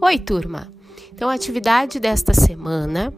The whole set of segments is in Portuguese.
Oi, turma! Então, a atividade desta semana,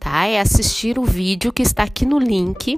tá? É assistir o vídeo que está aqui no link.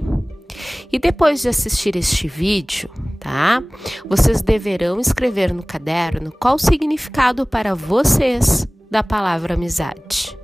E depois de assistir este vídeo, tá? Vocês deverão escrever no caderno qual o significado para vocês da palavra amizade.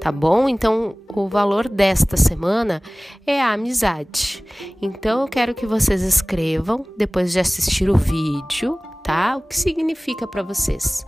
Tá bom? Então, o valor desta semana é a amizade. Então, eu quero que vocês escrevam, depois de assistir o vídeo, tá? O que significa para vocês,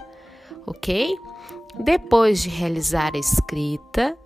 ok? Depois de realizar a escrita,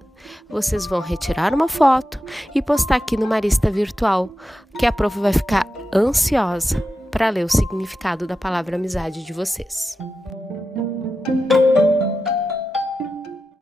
vocês vão retirar uma foto e postar aqui no Marista Virtual, que a prof vai ficar ansiosa para ler o significado da palavra amizade de vocês.